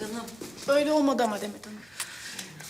Canım. Öyle olmadı ama Demet Hanım.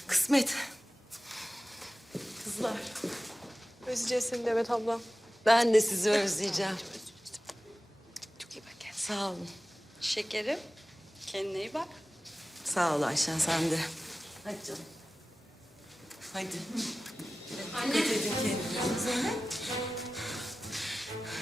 Kısmet. Kızlar. Özleyeceğiz seni Demet abla. Ben de sizi özleyeceğim. Çok iyi bak kendine. Sağ olun. Şekerim, kendine iyi bak. Sağ ol Ayşen sen de. Hadi canım. Hadi. Anne. Dikkat edin kendinize.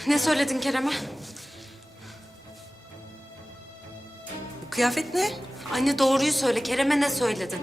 Ne söyledin Kerem'e? Bu kıyafet ne? Anne doğruyu söyle. Kerem'e ne söyledin?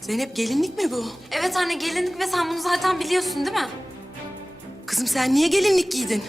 Zeynep gelinlik mi bu? Evet anne gelinlik ve sen bunu zaten biliyorsun değil mi? Kızım sen niye gelinlik giydin?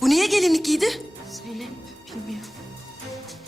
Bu niye gelinlik giydi? Zeynep bilmiyor.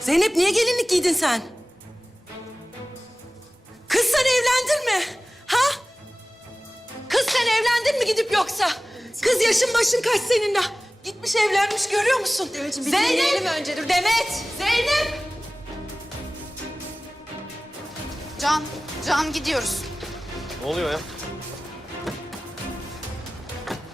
Zeynep niye gelinlik giydin sen? Kız sen evlendin mi? Ha? Kız sen evlendin mi gidip yoksa? Kız yaşın başın kaç senin daha? Gitmiş evlenmiş görüyor musun? Zeynep! önce dur Demet. Zeynep! Can, Can gidiyoruz. Ne oluyor ya?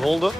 Ne oldu?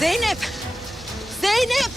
Zeynep! Zeynep!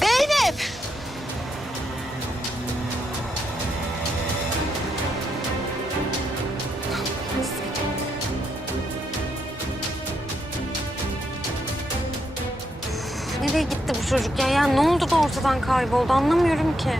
Zeynep! Ya ne oldu da ortadan kayboldu anlamıyorum ki.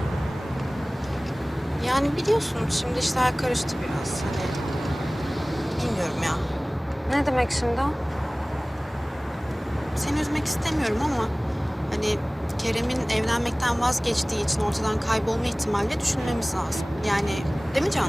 Yani biliyorsun şimdi işler karıştı biraz. Hani bilmiyorum ya. Ne demek şimdi o? Seni üzmek istemiyorum ama hani Kerem'in evlenmekten vazgeçtiği için ortadan kaybolma ihtimalini düşünmemiz lazım. Yani değil mi Can?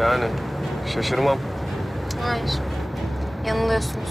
Yani şaşırmam. Hayır. Yanılıyorsunuz.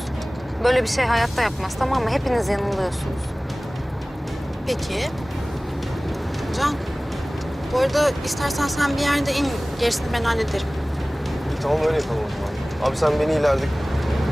Böyle bir şey hayatta yapmaz tamam mı? Hepiniz yanılıyorsunuz. Peki. Can, bu arada istersen sen bir yerde in. Gerisini ben hallederim. İyi, tamam öyle yapalım o zaman. Abi sen beni ileride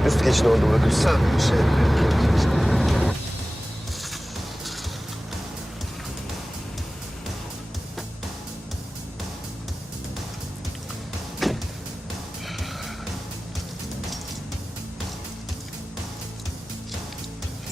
üst geçin orada bırakırsın. Sen şey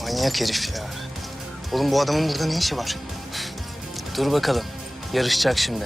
Manyak herif ya. Oğlum bu adamın burada ne işi var? Dur bakalım. Yarışacak şimdi.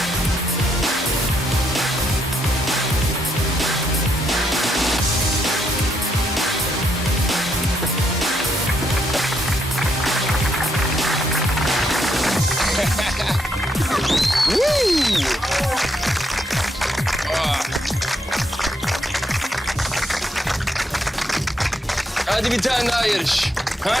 Hadi bir tane daha yarış. Ha?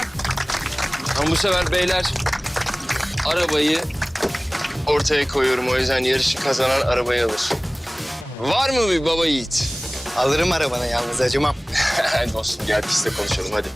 Ama bu sefer beyler arabayı ortaya koyuyorum. O yüzden yarışı kazanan arabayı alır. Var mı bir baba yiğit? Alırım arabanı yalnız acımam. Dostum gel piste konuşalım hadi.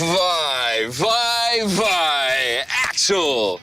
Vay vay vay. Axel.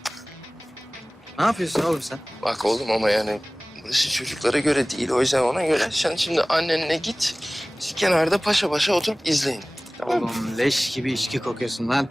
Ne yapıyorsun oğlum sen? Bak oğlum ama yani burası çocuklara göre değil. O yüzden ona göre sen şimdi annenle git. Siz kenarda paşa paşa oturup izleyin. Tamam mı? Oğlum leş gibi içki kokuyorsun lan.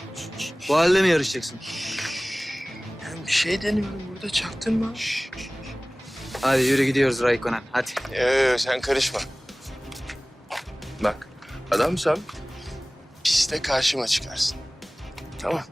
Bu halde mi yarışacaksın? Ben bir şey deniyorum burada çaktırma. Hadi yürü gidiyoruz Raikkonen hadi. Ee, sen karışma. Bak adamsam piste karşıma çıkarsın. Tamam.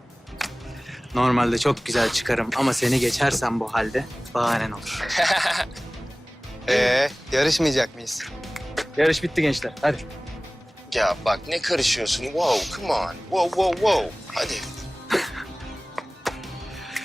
Normalde çok güzel çıkarım ama seni geçersem bu halde bahanen olur. Ee, yarışmayacak mıyız? Yarış bitti gençler hadi. Ya bak ne karışıyorsun? Wow, come on. Wow, wow, wow. Hadi.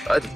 Hadi.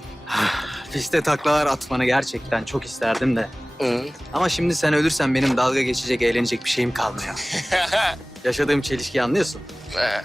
Piste taklalar atmanı gerçekten çok isterdim de. Hı. Ama şimdi sen ölürsen benim dalga geçecek, eğlenecek bir şeyim kalmıyor. Yaşadığım çelişkiyi anlıyorsun. He.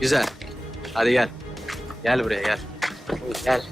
Güzel. Hadi gel. Gel buraya gel. Gel.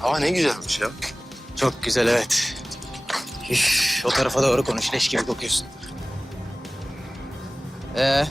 Hava ne güzelmiş ya. Çok güzel evet. Üf, o tarafa doğru konuş. Leş gibi kokuyorsun. Ee,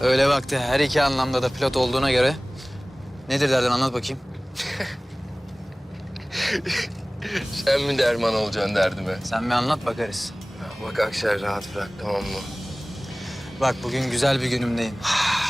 öyle vakti her iki anlamda da pilot olduğuna göre nedir derdin anlat bakayım. Sen mi derman olacaksın derdime? Sen bir anlat bakarız. Bak Aksel rahat bırak tamam mı? Bak bugün güzel bir günümdeyim.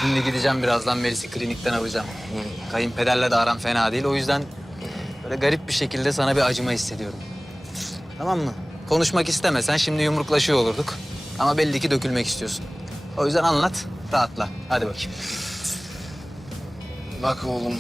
Şimdi gideceğim birazdan Melis'i klinikten alacağım. Kayınpederle de aram fena değil. O yüzden böyle garip bir şekilde sana bir acıma hissediyorum. Tamam mı? Konuşmak istemesen şimdi yumruklaşıyor olurduk. Ama belli ki dökülmek istiyorsun. O yüzden anlat, rahatla. Hadi bakayım. Bak oğlum.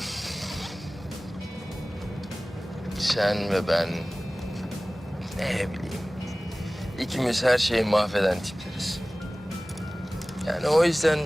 Sen ve ben ne bileyim. İkimiz her şeyi mahveden tipleriz. Yani o yüzden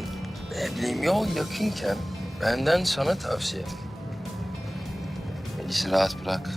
ne bileyim yol yakınken benden sana tavsiye. Melis'i rahat bırak.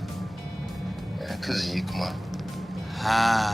Yani kızı yıkma. Ha,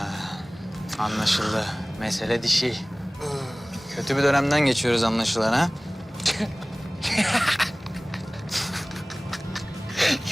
anlaşıldı. Mesele dişi. Kötü bir dönemden geçiyoruz anlaşılan ha.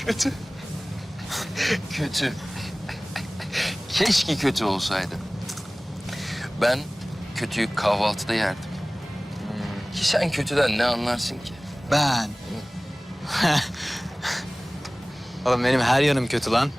Kötü. kötü. Keşke kötü olsaydı. Ben kötüyü kahvaltıda yerdim. Ki sen kötüden ne anlarsın ki? Ben. Oğlum benim her yanım kötü lan.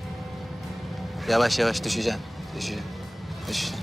Yavaş yavaş düşeceksin. Düşeceksin. Düşeceksin.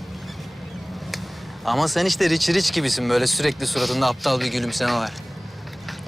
Ama sen işte Rich Rich gibisin böyle sürekli suratında aptal bir gülümseme var.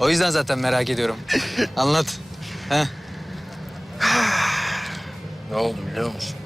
O yüzden zaten merak ediyorum. Anlat. Heh. Ne oldu biliyor musun?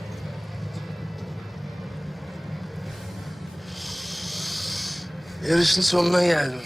Yarışın sonuna geldim.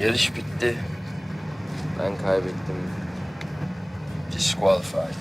Yarış bitti. Ben kaybettim. Disqualified.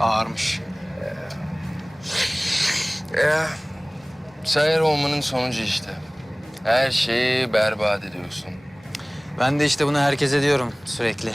Ağırmış. Ya, sayar olmanın sonucu işte. Her şeyi berbat ediyorsun. Ben de işte bunu herkese diyorum sürekli.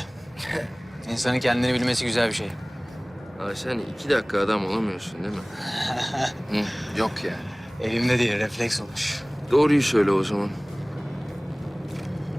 İnsanın kendini bilmesi güzel bir şey. Abi sen iki dakika adam olamıyorsun değil mi? Hı, yok yani. Elimde değil, refleks olmuş. Doğruyu söyle o zaman.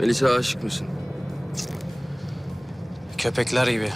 Melis'e aşık mısın? Köpekler gibi.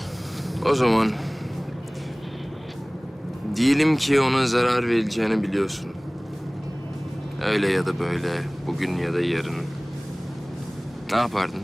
O zaman... Diyelim ki ona zarar verileceğini biliyorsun. Öyle ya da böyle, bugün ya da yarın. Ne yapardın?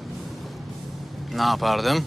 Ne yapardım?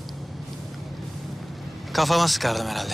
Kafama sıkardım herhalde.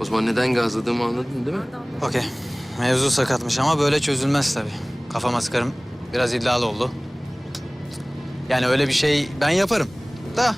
O zaman neden gazladığımı anladın değil mi? Okey. Mevzu sakatmış ama böyle çözülmez tabii. Kafama sıkarım. Biraz iddialı oldu. Yani öyle bir şey ben yaparım. Da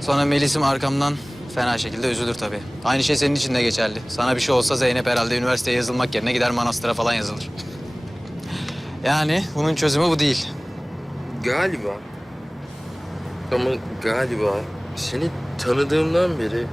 sonra Melis'im arkamdan fena şekilde üzülür tabii. Aynı şey senin için de geçerli. Sana bir şey olsa Zeynep herhalde üniversiteye yazılmak yerine gider manastıra falan yazılır. Yani bunun çözümü bu değil. Galiba. Ama galiba seni tanıdığımdan beri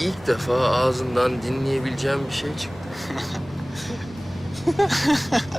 ilk defa ağzından dinleyebileceğim bir şey çıktı.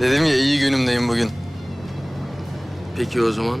Dedim ya iyi günümdeyim bugün. Peki o zaman?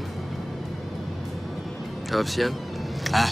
Tavsiyen? Heh.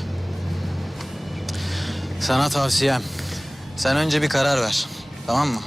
Sana tavsiyem. Sen önce bir karar ver. Tamam mı?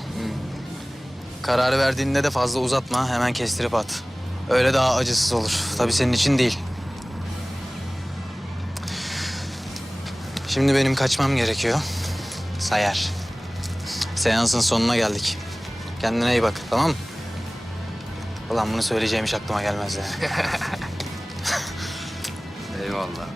Kararı verdiğinde de fazla uzatma. Hemen kestirip at. Öyle daha acısız olur. Tabii senin için değil. Şimdi benim kaçmam gerekiyor. Sayar. Seansın sonuna geldik. Kendine iyi bak tamam mı? Ulan bunu söyleyeceğim hiç aklıma gelmezdi. Eyvallah.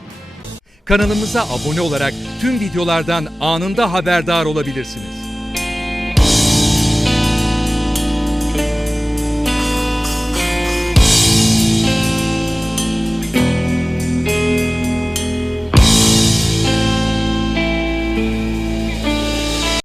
Kanalımıza abone olarak tüm videolardan anında haberdar olabilirsiniz.